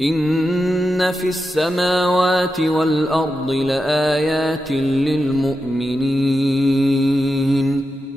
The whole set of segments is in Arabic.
إن في السماوات والأرض لآيات للمؤمنين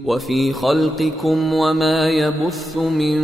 وفي خلقكم وما يبث من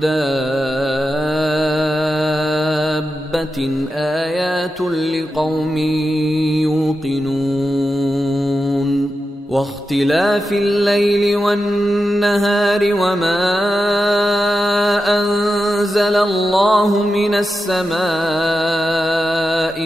دابة آيات لقوم يوقنون واختلاف الليل والنهار وما أنزل الله من السماء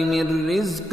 من رزق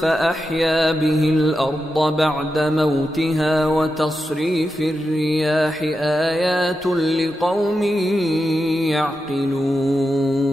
فأحيا به الأرض بعد موتها وتصريف الرياح آيات لقوم يعقلون.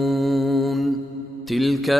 تلك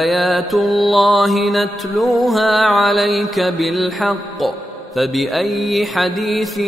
آيات الله نتلوها عليك بالحق. فبأي حديث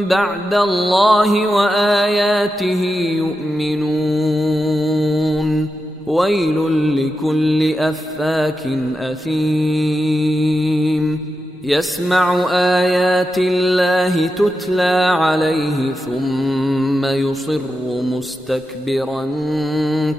بعد الله وآياته يؤمنون؟ ويل لكل أفاك أثيم. يسمع آيات الله تتلى عليه ثم يصر مستكبرا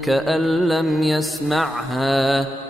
كأن لم يسمعها.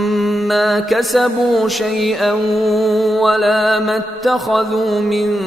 كسبوا شيئا ولا ما اتخذوا من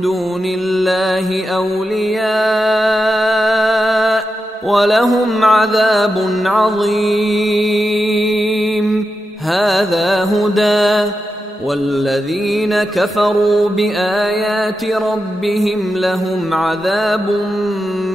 دون الله أولياء ولهم عذاب عظيم. هذا هدى والذين كفروا بآيات ربهم لهم عذاب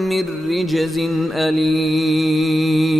من رجز أليم.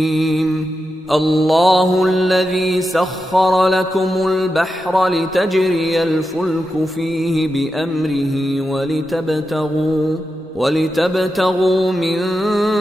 الله الذي سخر لكم البحر لتجري الفلك فيه بأمره ولتبتغوا ولتبتغوا من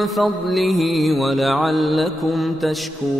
فضله ولعلكم تشكرون.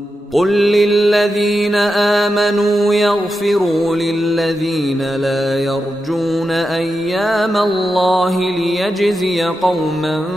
قل للذين امنوا يغفروا للذين لا يرجون أيام الله ليجزي قوما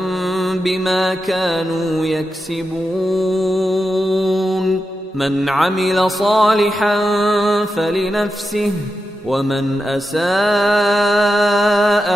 بما كانوا يكسبون من عمل صالحا فلنفسه ومن أساء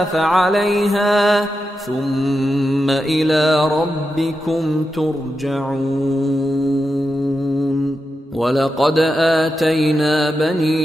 فعليها ثم إلى ربكم ترجعون. ولقد آتينا بني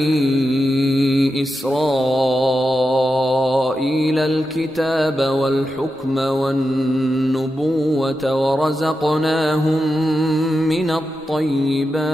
إسرائيل الكتاب والحكم والنبوة ورزقناهم من الطيبات.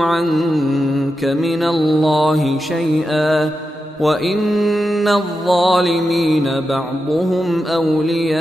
عنك من الله شيئا وإن الظالمين بعضهم أولياء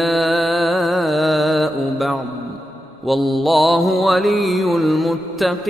بعض والله ولي المتقين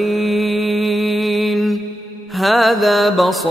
هذا بصائر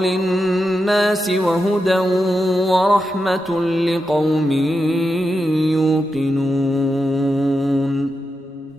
للناس وهدى ورحمة لقوم يوقنون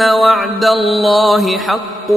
وعد الله حق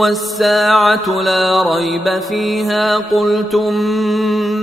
والساعة لا ريب فيها قلتم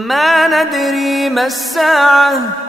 ما ندري ما الساعة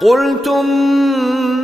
قلتم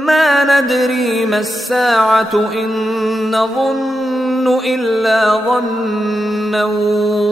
ما ندري ما الساعة ان نظن الا ظنا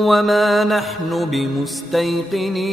وما نحن بمستيقنين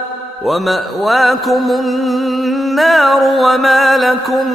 ومأواكم النار وما لكم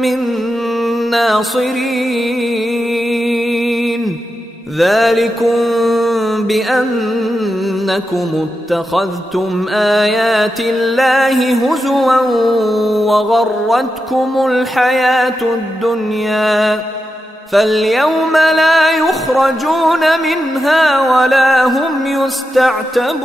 من ناصرين. ذلكم بأنكم اتخذتم آيات الله هزوا وغرتكم الحياة الدنيا. فاليوم لا يخرجون منها ولا هم يستعتبون.